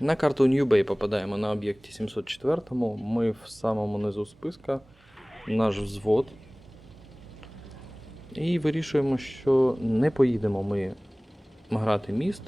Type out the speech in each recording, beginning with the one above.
На карту New Bay попадаємо на об'єкті 704. Ми в самому низу списка, наш взвод. І вирішуємо, що не поїдемо ми грати міст,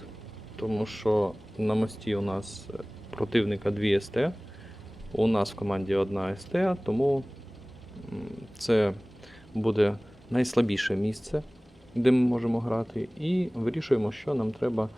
тому що на мості у нас е, противника 2 СТ. У нас в команді одна СТ, тому це буде найслабіше місце, де ми можемо грати. І вирішуємо, що нам треба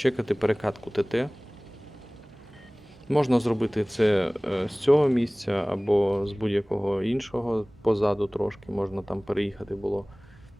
чекати перекатку ТТ. Можна зробити це е, з цього місця або з будь-якого іншого позаду трошки. Можна там переїхати було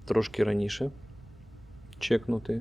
трошки раніше. Чекнути.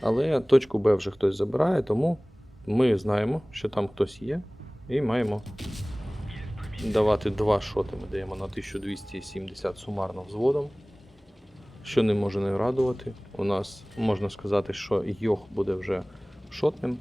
Але точку Б вже хтось забирає, тому ми знаємо, що там хтось є, і маємо давати два шоти. Ми даємо на 1270 сумарно взводом, що не може не радувати. У нас можна сказати, що Йох буде вже шотним.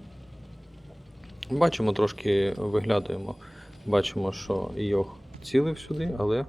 Бачимо, трошки виглядуємо. Бачимо, що Йох цілив сюди, але.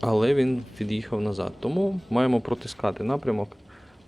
Але він під'їхав назад. Тому маємо протискати напрямок,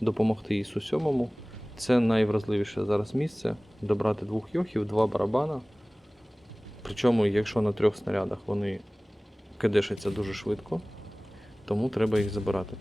допомогти Ісу сьомому. Це найвразливіше зараз місце. Добрати двох йохів, два барабана. Причому, якщо на трьох снарядах вони кидешаться дуже швидко, тому треба їх забирати.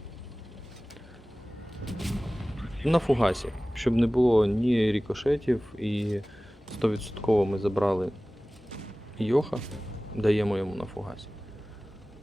На фугасі, щоб не було ні рікошетів і 100% ми забрали Йоха, даємо йому на фугасі.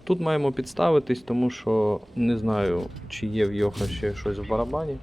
Тут маємо підставитись, тому що не знаю, чи є в Йоха ще щось в барабані.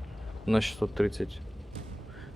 На 630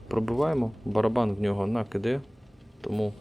пробиваємо. Барабан в нього на КД, тому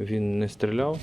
він не стріляв.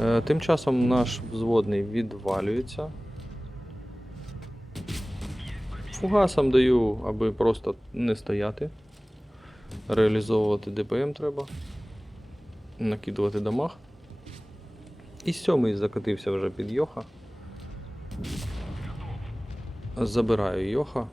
Е, Тим часом наш взводний відвалюється. Фугасом даю, аби просто не стояти. Реалізовувати ДПМ треба. Накидувати дамаг. І сьомий закатився вже під Йоха. Забираю Йоха.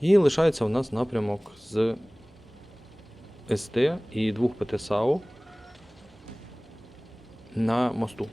І лишається у нас напрямок з СТ і двох ПТСАУ на мосту.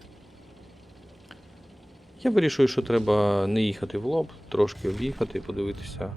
Я вирішую, що треба не їхати в лоб, трошки об'їхати, подивитися,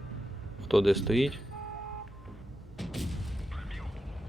хто де стоїть.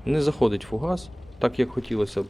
Не заходить фугас, так як хотілося б.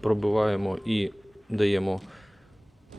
Пробиваємо і даємо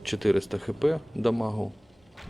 400 хп дамагу.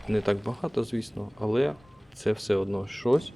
Не так багато, звісно, але це все одно щось.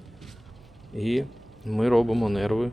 І ми робимо нерви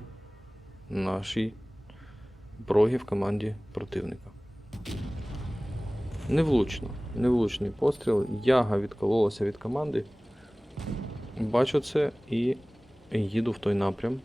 нашій брогі в команді противника. Невлучно, невлучний постріл. Яга відкололася від команди. Бачу це і їду в той напрям.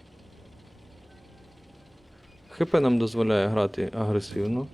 ХП нам дозволяє грати агресивно.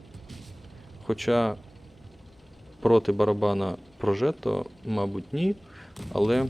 Хоча проти барабана Прожето, мабуть, ні. Але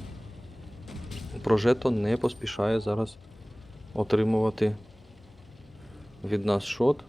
Прожето не поспішає зараз отримувати від нас шот.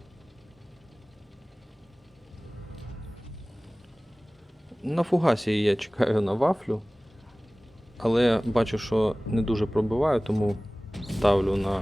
На фугасі я чекаю на вафлю, але бачу, що не дуже пробиваю, тому ставлю на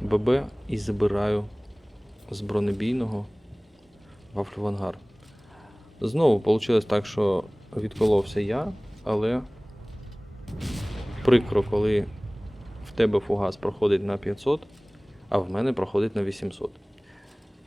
ББ і забираю з бронебійного вафлю в ангар. Знову вийшло так, що відколовся я, але прикро, коли в тебе фугас проходить на 500, а в мене проходить на 800.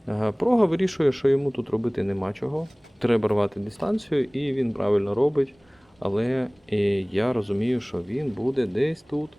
Е, Прога вирішує, що йому тут робити нема чого. Треба рвати дистанцію, і він правильно робить. Але е, я розумію, що він буде десь тут.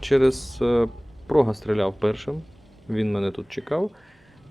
Через е, прога стріляв першим, він мене тут чекав.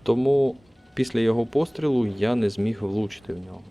Тому після його пострілу я не зміг влучити в нього.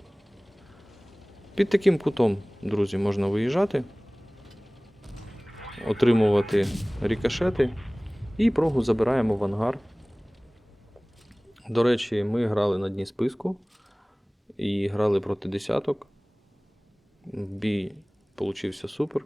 Під таким кутом, друзі, можна виїжджати, отримувати рікошети і прогу забираємо в ангар. До речі, ми грали на дні списку і грали проти десяток. Бій получився супер.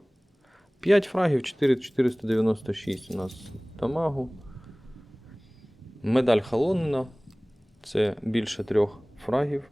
5 фрагів, 4 496 у нас дамагу. Медаль Халонина. Це більше трьох фрагів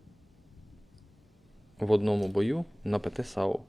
в одному бою на ПТ САУ.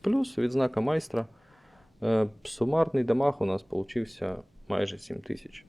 Плюс відзнака майстра. Е, Сумарний дамаг у нас получився майже 7 тисяч.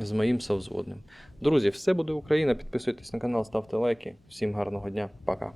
З моїм совзводним. Друзі, все буде Україна. Підписуйтесь на канал, ставте лайки. Всім гарного дня. Пока.